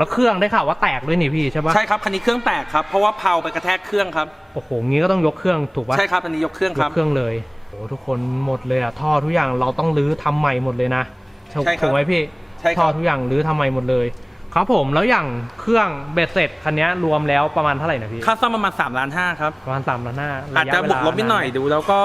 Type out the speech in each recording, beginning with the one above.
แล้วเครื่องได้ข่าวว่าแตกด้วยนี่พี่ใช่ปะใช่ครับคันนี้เครื่องแตกครับเพราะว่าเพลาไปกระแทกเครื่องครับโอ้โหงี้ก็ต้องยกเครื่องถูกปะใช่ครับอันนี้ยกเครื่องยครับกเครื่องเลยโอ้ทุกคนหมดเลยอะท่อทุกอย่างเราต้องรื้อทำใหม่หมดเลยนะใช่ครับถูกไหมพี่ใช่ครับท่อทุกอย่างรื้อทำใหม่หมดเลย ครับผมแล้วอย่างเครื่องเบ็ดเสร็จคันนี้รวมแล้วประมาณเท่าไหร่นะพี่ค่าซ่อมประมาณ3ล้านห้าครับประมาณสามล้านห้าอาจจะรยบวกลบนิดหน่อยเวาาดู แล้วก็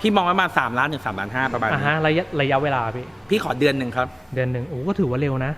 พี่มองไว้ประมาณ3ล้านถึง3ล้านห้าประมาณอ่านี้ฮะระยะระยะเวลาพี่ พี่ขอเดือนหนึ่งครับ เดือนหนึ่งโอ้ก็ถือว่าเร็วนะ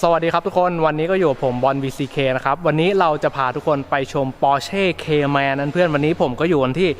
สวัสดีครับทุกคนวันนี้ก็อยู่กับผมบอล VCK นะครับ วันนี้เราจะพาทุกคนไปชม Porsche Cayman นั้นเพื่อนวันนี้ผมก็อยู่กันที่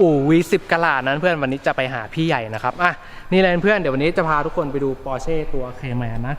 อู่ V10 กะลาดนั้นเพื่อนวันนี้จะไปหาพี่ใหญ่นะครับอะนี่เลยเพื่อนเดี๋ยววันนี้จะพาทุกคนไปดู Porsche ตัว Cayman นะ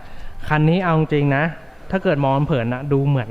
คันนี้เอาจริงนะ ถ้าเกิดมองเผินๆนะดูเหมือน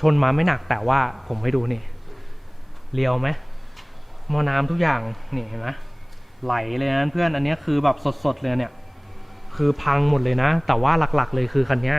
ชนมาไม่หนักแต่ว่าผมให้ดูนี่เรียวไหมมอน้ำทุกอย่างนี่เห็นไหมไหลเลยนะเพื่อนอันนี้คือแบบสดๆเลยเนี่ย คือพังหมดเลยนะ แต่ว่าหลักๆ เลยคือคันนี้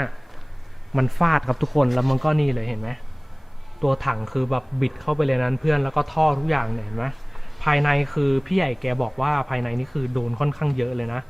มันฟาดครับทุกคนแล้วมันก็นี่เลยเห็นไหมตัวถังคือแบบบิดเข้าไปเลยนั้นเพื่อนแล้วก็ท่อทุกอย่างเนี่ยเห็นไหมภายในคือพี่ใหญ่แกบอกว่าภายในนี่คือโดนค่อนข้างเยอะเลยนะ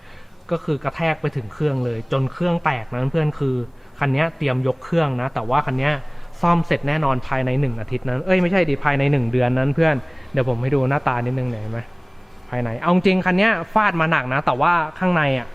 ก็คือกระแทกไปถึงเครื่องเลย จนเครื่องแตกนั้นเพื่อนคือคันนี้เตรียมยกเครื่องนะ แต่ว่าคันนี้ซ่อมเสร็จแน่นอนภายในหนึ่งอาทิตย์นั้น เอ้ยไม่ใช่ดิภายในหนึ่งเดือนนั้นเพื่อน เดี๋ยวผมให้ดูหน้าตานิดนึงหน่อยเห็นไหมภายใน เอาจริงคันนี้ฟาดมาหนักนะ แต่ว่าข้างในอะ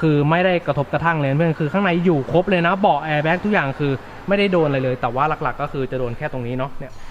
คือไม่ได้กระทบกระทั่งเลยเพื่อนคือข้างในอยู่ครบเลยนะเบาะแอร์แบ็กทุกอย่างคือไม่ได้โดนอะไรเลย แต่ว่าหลักๆ ก็คือจะโดนแค่ตรงนี้เนาะเนี่ยเนี่ย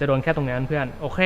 จะโดนแค่ตรงนั้นเพื่อนโอเค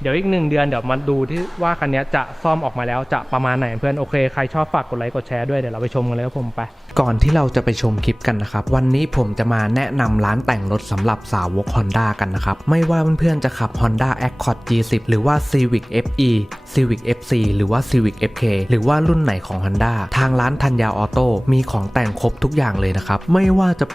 เดี๋ยวอีกหนึ่งเดือนเดี๋ยวมาดูที่ว่าคันนี้จะซ่อมออกมาแล้วจะประมาณไหนเพื่อนโอเคใครชอบฝากกดไลค์กดแชร์ด้วยเดี๋ยวเราไปชมกันเลยครับผมไป ก่อนที่เราจะไปชมคลิปกันนะครับ วันนี้ผมจะมาแนะนำร้านแต่งรถสำหรับสาวก Honda กันนะครับ ไม่ว่าเพื่อนๆจะขับ Honda Accord G10 หรือว่า Civic FE Civic FC หรือว่า Civic FK หรือว่ารุ่นไหนของ Honda ทางร้านทัญญาออโต้มีของแต่งครบทุกอย่างเลยนะครับไม่ว่าจะเ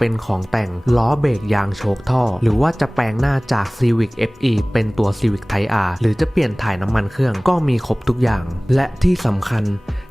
ป็นของแต่งล้อเบรกยางโชคท่อ หรือว่าจะแปลงหน้าจาก Civic FE เป็นตัว Civic Type R หรือจะเปลี่ยนถ่ายน้ำมันเครื่องก็มีครบทุกอย่าง และที่สำคัญ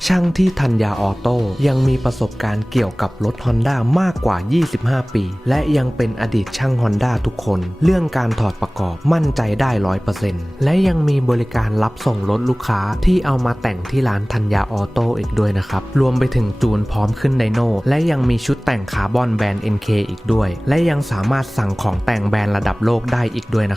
ช่างที่ทัญญาออโต้ยังมีประสบการณ์เกี่ยวกับรถ Honda มากกว่า 25 ปี และยังเป็นอดีตช่าง Honda ทุกคน เรื่องการถอดประกอบมั่นใจได้ 100%และยังมีบริการรับส่งรถลูกค้าที่เอามาแต่งที่ร้านทัญญาออโต้อีกด้วยนะครับ รวมไปถึงจูนพร้อมขึ้นไดโนและยังมีชุดแต่งคาร์บอนแบรนด์ NK อีกด้วย และยังสามารถสั่งของแต่งแบรนด์ระดับโลกได้อีกด้วยนะครับ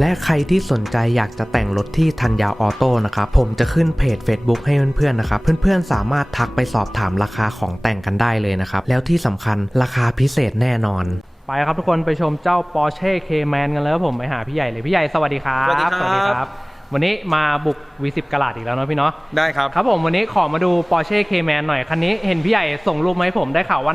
และใครที่สนใจอยากจะแต่งรถที่ทัญญาออโต้นะครับ ผมจะขึ้นเพจ Facebook ให้เพื่อนๆนะครับ เพื่อนๆสามารถทักไปสอบถามราคาของแต่งกันได้เลยนะครับ แล้วที่สำคัญราคาพิเศษแน่นอน ไปครับทุกคนไปชมเจ้า Porsche Cayman กันเลยครับผมไปหาพี่ใหญ่เลยพี่ใหญ่สวัสดีครับสวัสดีครับ วันนี้มาบุก V10 กะลาดอีกแล้วเนาะพี่เนาะได้ครับ ครับผมวันนี้ขอมาดู Porsche Cayman หน่อยคันนี้เห็นพี่ใหญ่ส่งรูปมาให้ผมได้ข่าวว่า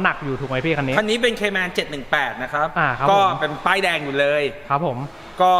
หนักอยู่ถูกไหมพี่คันนี้ คันนี้เป็น K-Man 718 นะครับ อ่าครับก็ผม เป็นป้ายแดงอยู่เลย ครับผม ก็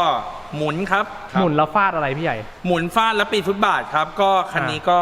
หมุนครับหมุนแล้วฟาดอะไรพี่ใหญ่ หมุนฟาดแล้วปีนฟุตบาทครับ ก็คันนี้ก็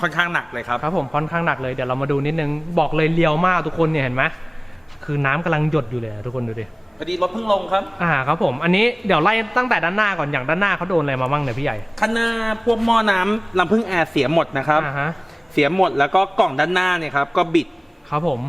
ค่อนข้างหนักเลยครับครับผมค่อนข้างหนักเลยเดี๋ยวเรามาดูนิดนึงบอกเลยเลียวมากทุกคนเนี่ยเห็นไหมคือน้ำกำลังหยดอยู่เลยอะทุกคนดูดิพอดีรถเพิ่งลงครับ อ่าครับผม อันนี้เดี๋ยวไล่ตั้งแต่ด้านหน้าก่อนอย่างด้านหน้าเขาโดนอะไรมาบ้างเนี่ยพี่ใหญ่ข้างหน้าพวกหม้อน้ำลำพึ่งแอร์เสียหมดนะครับอ่าฮะเสียหมดแล้วก็กล่องด้านหน้าเนี่ยครับก็บิดครับผม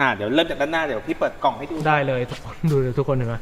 อ่าเดี๋ยวเริ่มจากด้านหน้าเดี๋ยวพี่เปิดกล่องให้ดูได้เลยทุกคนดูเลยทุกคนเห็นไหม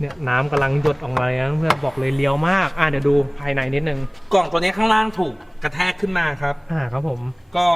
เนี่ยน้ำกำลังหยดออกมาเลยนะเพื่อนบอกเลยเลียวมากอ่าเดี๋ยวดูภายในนิดนึงกล่องตัวนี้ข้างล่างถูกกระแทกขึ้นมาครับ อ่าครับผม ก็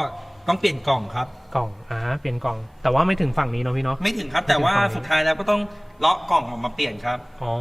ต้องเปลี่ยนกล่องครับ กล่องอ่าเปลี่ยนกล่อง แต่ว่าไม่ถึงฝั่งนี้เนาะพี่เนาะไม่ถึงครับ แต่ว่าสุดท้ายแล้วก็ต้องเลาะกล่องออกมาเปลี่ยนครับอ๋อ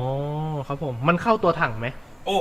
ครับผมมันเข้าตัวถังไหมโอ้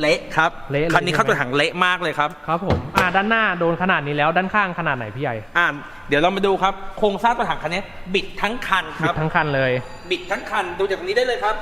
เละครับเละเลยคันนี้เข้าใช่ไหมตัวถังเละมากเลยครับ ครับผมอ่าด้านหน้าโดนขนาดนี้แล้วด้านข้างขนาดไหนพี่ใหญ่อ่าเดี๋ยวเรามาดูครับโครงสร้างตัวถังคันนี้ บิดทั้งคันคบิรัดบทั้งคันเลย บิดทั้งคันดูจากตรงนี้ได้เลยครับ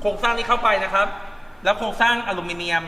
โครงสร้างนี้เข้าไปนะครับ แล้วโครงสร้างอลูมิเนียม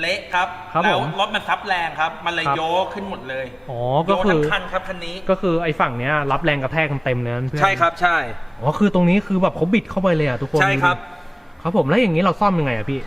เละครับครับแล้วผมรถมันซับแรงครับ มันเลยครับ โยกขึ้นหมดเลยอ๋อโยก็กคืทั้องคันครับคันนี้ก็คือไอ้ฝั่งเนี้ยรับแรงกระแทกเต็มๆเลยนะเพื่อนใช่ครับใช่ อ๋อคือตรงนี้คือแบบเขาบิดเข้าไปเลยอะทุกคนใช่ครับ ดูดิครับผมแล้วอย่างนี้เราซ่อมยังไงอะพี่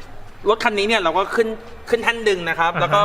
รถคันนี้เนี่ยเราก็ขึ้นขึ้นแท่นดึงนะครับอ่าฮะแล้วก็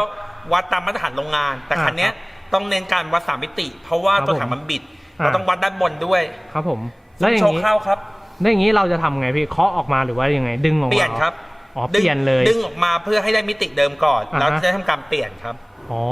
วัดตามมาตรฐานโรงงาน แต่อ่าคันเนี้ยครับต้องเน้นการวัดสามมิติ เพราะว่าครับตัวถังผมมันบิดอ่าเราต้องวัดด้านบนด้วยครับผม แล้วอย่างโชว์นี้เข้าครับแล้วอย่างนี้เราจะทำไงพี่เคาะออกมาหรือว่ายังไงดึงออกมาเปลี่ยนครับอ๋อดึงเปลี่ยนเลยดึงออกมาเพื่อให้ได้มิติเดิมก่อนอ่าฮะแล้วจะทำการเปลี่ยนครับ อ๋อ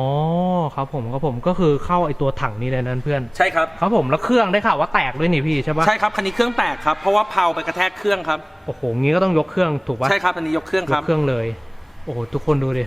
ครับผมครับผมก็คือเข้าไอ้ตัวถังนี้เลยนั่นเพื่อนใช่ครับครับผมแล้วเครื่องได้ข่าวว่าแตกด้วยนี่พี่ใช่ปะใช่ครับคันนี้เครื่องแตกครับเพราะว่าเพลาไปกระแทกเครื่องครับโอ้โหงี้ก็ต้องยกเครื่องถูกปะใช่ครับอันนี้ยกเครื่องยครับกเครื่องเลย โอ้โหทุกคนดูดิ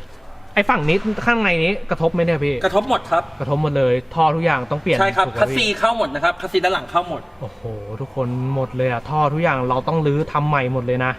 ไอ้ฝั่งนี้ข้างในนี้กระทบไหมเนี่ยพี่กระทบหมดครับกระทบหมดเลยท่อทุกอย่างต้องเปลี่ยนใช่ครับถูกไหมคัสพี่ซีเข้าหมดนะครับคัสซีด้านหลังเข้าหมด โอ้โหทุกคนหมดเลยอะท่อทุกอย่างเราต้องรื้อทำใหม่หมดเลยนะ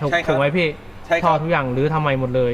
ถูกใช่ครับถูกไหมพี่ใช่ครับ ท่อทุกอย่างรื้อทำใหม่หมดเลย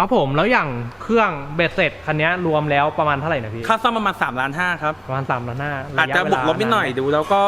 ครับผมแล้วอย่างเครื่องเบ็ดเสร็จคันนี้รวมแล้วประมาณเท่าไหร่นะพี่ค่าซ่อมประมาณ3ล้านห้าครับประมาณสามล้านห้าอาจจะบวกลบนิดหน่อยดูดูแล้วก็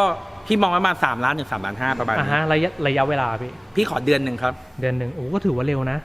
พี่มองไว้ประมาณ3ล้านถึง3ล้านห้าประมาณอ่านี้ฮะระยะระยะเวลาพี่พี่ขอเดือนหนึ่งครับเดือนหนึ่งโอ้ก็ถือว่าเร็วนะ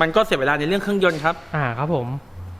มันก็เสียเวลาในเรื่องเครื่องยนต์ครับ อ่าครับผม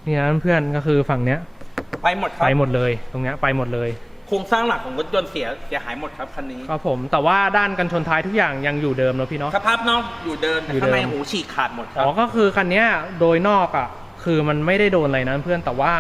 นี่นะเพื่อนก็คือฝั่งเนี้ย ไปหมดครัไปบหมดเลย ตรงเนี้ยไปหมดเลย โครงสร้างหลักของรถยนต์เสียเสียหายหมดครับคันนี้ ครับผมแต่ว่าด้านกันชนท้ายทุกอย่างยังอยู่เดิมเนอะพี่เนาะ สภาพนอกอยู่เดิมแต่อยู่ข้างในเดิมหูฉีกขาดหมดคอ๋รัอบ ก็คือคันเนี้ยโดยนอกอะคือมันไม่ได้โดนอะไรนะเพื่อนแต่ว่า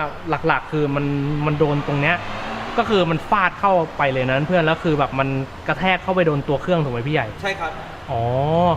หลักๆ คือมันมันโดนตรงเนี้ยก็คือมันฟาดเข้าไปเลยนะเพื่อนแล้วคือแบบมันกระแทกเข้าไปโดนตัวเครื่องถูกไหมพี่ใหญ่ ใช่ครับ อ๋อ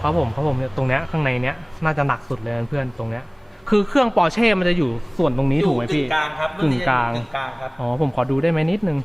ครับผมครับผมเนี่ยตรงเนี้ยข้างในเนี้ยน่าจะหนักสุดเลยนะเพื่อนตรงเนี้ยคือเครื่องปอร์เช่มันจะอยู่ส่วนตรงนี้ถูกไหมพี่กึ่งกลางครับกึ่งกลางกึ่งกลางครับ อ๋อผมขอดูได้ไหมนิดนึง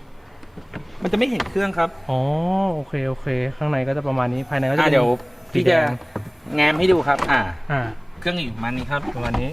มันจะไม่เห็นเครื่องครับอ๋อโอเคโอเค ข้างในก็จะประมาณนี้ภายในก็จะอะเป็น เดี๋ยวสีพี่แดจะงแง้มให้ดูครับ อ่า อ่าเครื่องอยู่ประมาณนี้ครับประมาณนี้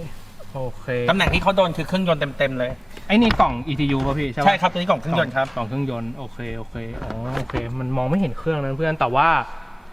โอเคตำแหน่งที่เขาโดนคือเครื่องยนต์เต็มๆเลย ไอ้นี่กล่อง ETU ป่ะพี่ใช่ปะ ใช่ครับตัวนี้กล่องเครื่องยนต์ครับกล่องเครื่องยนต์โอเคโอเคอ๋อโอเค มันมองไม่เห็นเครื่องนะเพื่อนแต่ว่า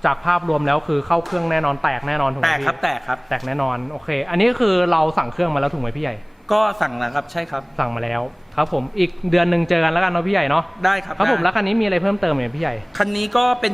จากภาพรวมแล้วคือเข้าเครื่องแน่นอนแตกแน่นอนถูกไหมแตกพี่ครับแตกครับ แตกแน่นอนโอเค อันนี้คือเราสั่งเครื่องมาแล้วถูกไหมพี่ใหญ่ ก็สั่งแล้วครับใช่ครับ สั่งมาแล้ว ครับผมอีกเดือนหนึ่งเจอกันแล้วกันเนาะพี่ใหญ่เนาะได้ครับครับผมได้แล้วคันนี้มีอะไรเพิ่มเติมไหมพี่ใหญ่ คันนี้ก็เป็น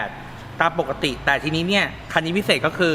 718 ตามปกติ แต่ทีนี้เนี่ย คันนี้พิเศษก็คือ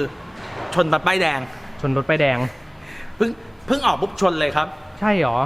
ชนบัตรป้ายแดงชนรถป้ายแดง เพิ่งเพิ่งออกปุ๊บชนเลยครับ ใช่เหรอ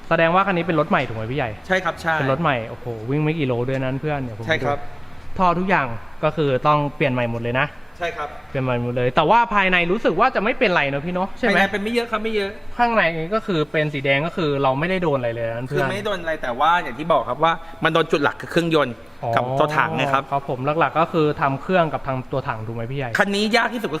แสดงว่าคันนี้เป็นรถใหม่ถูกไหมพี่ใหญ่ ใช่ครับใช่ เป็นรถใหม่โอ้โหวิ่งไม่กี่โลด้วยนั้นเพื่อนเดี๋ยวผมใช่ครับดูท่อทุกอย่างก็คือต้องเปลี่ยนใหม่หมดเลยนะ ใช่ครับเปลี่ยนใหม่หมดเลย แต่ว่าภายในรู้สึกว่าจะไม่เป็นไรเนอะพี่เนาะใช่ไหมภายในเป็นไม่เยอะครับไม่เยอะ ข้างในก็คือเป็นสีแดงก็คือเราไม่ได้โดนอะไรเลยนะคืเพื่ออนไม่โดนอะไรแต่ว่าอย่างที่บอกครับว่ามันโดนจุดหลักคือเครื่องยนต์กับตัวถังนะครับ ครับผมหลักๆ ก็คือทำเครื่องกับทางตัวถังถูกไหมพี่ใหญ่ คันนี้ยากที่สุดก็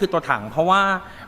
คือตัวถัง เพราะว่า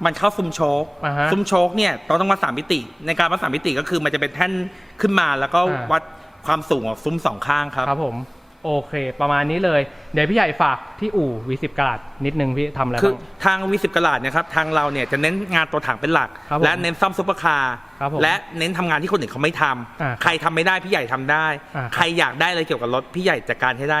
มันเข้าซุ้มโชคอ่าฮะซุ้มโชคเนี่ยเราต้องวัดสามมิติ ในการวัดสามมิติก็คือมันจะเป็นแท่นขึ้นมาแล้วก็อ่า วัดความสูงของซุ้มสองข้างครับ ครับผม โอเค ประมาณนี้เลย เดี๋ยวพี่ใหญ่ฝากที่อู่ V10 กราดนิดนึงพี่ทำอะไรคือบ้าง ทางวิสิบกลาดเนี่ยครับทางเราเนี่ยจะเน้นงานตัวถังเป็นหลัก ครับผมและเน้นซ่อมซุปเปอร์คาร์ครับผมและเน้นทำงานที่คนอื่นเขาไม่ทำอ่าใครทำไม่ได้พี่ใหญ่ทำได้ อ่าครับใครอยากได้อะไรเกี่ยวกับรถพี่ใหญ่จัดการให้ได้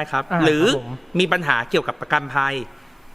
ครับ อ่าหรือครับผม มีปัญหาเกี่ยวกับประกันภัย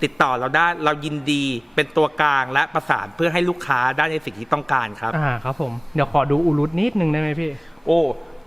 ติดต่อเราได้เรายินดีเป็นตัวกลางและประสานเพื่อให้ลูกค้าได้ในสิ่งที่ต้องการครับ อ่าครับผม เดี๋ยวขอดูอูรุตนิดนึงได้ไหมพี่ โอ้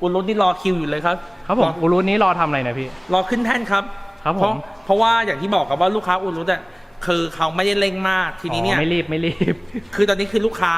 อุลุนี่รอคิวอยู่เลยครับครับผมออูรุตนี้รอทำอะไรนะพี่ รอขึ้นแท่นครับ ครับผม เพาะเพราะว่าอย่างที่บอกครับว่าลูกค้าอุลุเนี่ยคือเขาไม่ได้เร่งมากทีนี้เนี่ยอ๋อไม่รีบไม่รีบ คือตอนนี้คือลูกค้า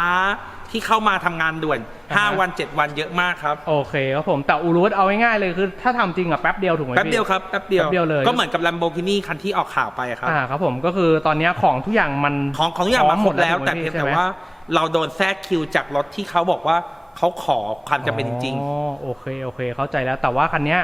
ที่เข้ามาทำงานด่วนอ่าฮะ5วัน 7 วันเยอะมากครับ โอเคครับผม แต่อูรุตเอาง่ายๆเลยคือถ้าทำจริงอะแป๊บเดียวถูกไหมพี่แป๊บเดียวครับแป๊บเดียวแป๊บเดียวเลยก็เหมือนกับ Lamborghini คันที่ออกข่าวไปอะครับอ่าครับผมก็คือตอนเนี้ยของทุกอย่างมันของของทุกอย่างมาหมดแล้วถูกไหแต่เพียงใช่แต่ไหมว่าเราโดนแทรกคิวจากรถที่เขาบอกว่า เขาขอความจำเป็นจริง อ๋อโอเคโอเค เข้าใจแล้ว แต่ว่าคันเนี้ย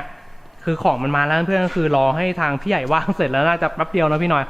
คือของมันมาแล้วเพื่อนก็คือรอให้ทางพี่ใหญ่ว่างเสร็จแล้วน่าจะแป๊บเดียวนะพี่หน่อย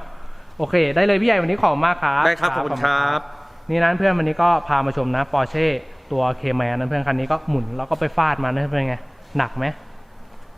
โอเค ได้เลยพี่ใหญ่วันนี้ขอบคุณมากครับๆ ได้ครับขอบคุณครับ นี่นะเพื่อนวันนี้ก็พามาชมนะปอร์เช่ตัวเคแมนนะเพื่อนคันนี้ก็หมุนแล้วก็ไปฟาดมานะเป็นไงหนักไหม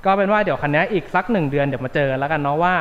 ก็เป็นว่าเดี๋ยวคันนี้อีกสักหนึ่งเดือนเดี๋ยวมาเจอกันแล้วกันเนาะว่า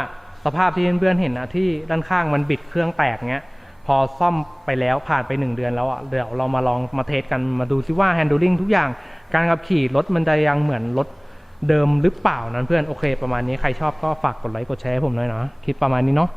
สภาพที่เพื่อนๆเห็นนะที่ด้านข้างมันบิดเครื่องแตกเงี้ย พอซ่อมไปแล้วผ่านไปหนึ่งเดือนแล้วอะเดี๋ยวเรามาลองมาเทสกันมาดูซิว่าแฮนดูลิ่งทุกอย่างการขับขี่รถมันจะยังเหมือนรถเดิมหรือเปล่านั้นเพื่อนโอเค ประมาณนี้ใครชอบก็ฝากกดไลค์กดแชร์ให้ผมหน่อยนะคลิปประมาณนี้เนาะ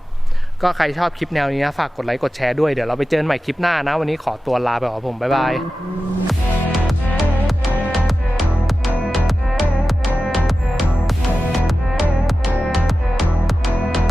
ก็ใครชอบคลิปแนวนี้นะฝากกดไลค์กดแชร์ด้วยเดี๋ยวเราไปเจอกันใหม่คลิปหน้านะ วันนี้ขอตัวลาไปก่อนผมบ๊ายบาย